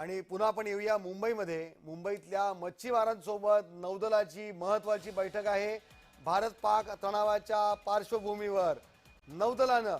आणि पुन्हा आपण येऊया मुंबईमध्ये. मुंबईतल्या मच्छीमारांसोबत नौदलाची महत्वाची बैठक आहे. भारत पाक तणावाच्या पार्श्वभूमीवर नौदलानं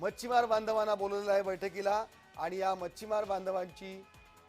मच्छीमार बांधवांना बोलवलेलं आहे बैठकीला आणि या मच्छीमार बांधवांची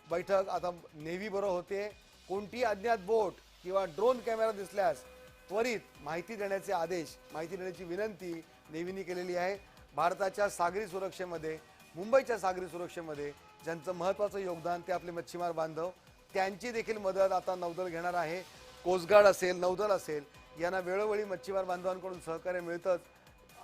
बैठक आता नेव्हीबरोबर होते. कोणती अज्ञात बोट किंवा ड्रोन कॅमेरा दिसल्यास त्वरित माहिती देण्याचे आदेश माहिती देण्याची विनंती नेव्हीने केलेली आहे. भारताच्या सागरी सुरक्षेमध्ये मुंबईच्या सागरी सुरक्षेमध्ये ज्यांचं महत्त्वाचं योगदान ते आपले मच्छीमार बांधव त्यांची देखील मदत आता नौदल घेणार आहे. कोस्टगार्ड असेल नौदल असेल यांना वेळोवेळी मच्छीमार बांधवांकडून सहकार्य मिळतंच.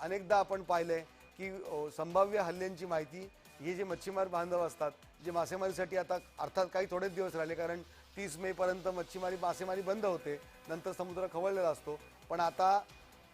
अनेकदा आपण पाहिलंय की संभाव्य हल्ल्यांची माहिती हे जे मच्छीमार बांधव असतात जे मासेमारीसाठी आता अर्थात काही थोडेच दिवस राहिले कारण तीस मेपर्यंत मच्छीमारी मासेमारी बंद होते. नंतर समुद्र खवळलेला असतो. पण आता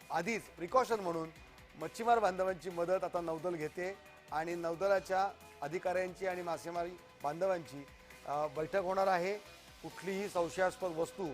आधीच प्रिकॉशन म्हणून मच्छीमार बांधवांची मदत आता नौदल घेते. आणि नौदलाच्या अधिकाऱ्यांची आणि मासेमारी बांधवांची बैठक होणार आहे. कुठलीही संशयास्पद वस्तू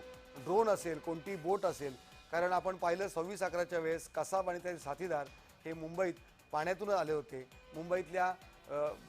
ड्रोन असेल कोणती बोट असेल कारण आपण पाहिलं सव्वीस अकराच्या वेळेस कसाब आणि त्याचे साथीदार हे मुंबईत पाण्यातूनच आले होते. मुंबईतल्या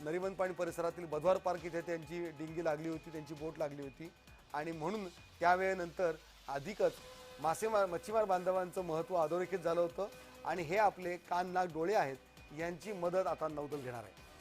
नरिमन पाणी परिसरातील बधवार पार्क इथे त्यांची डिंगी लागली होती त्यांची बोट लागली होती. आणि म्हणून त्यावेळेनंतर अधिकच मासेमार मच्छीमार बांधवांचं महत्त्व अधोरेखित झालं होतं. आणि हे आपले कान नाक डोळे आहेत. यांची मदत आता नौदल घेणार आहे.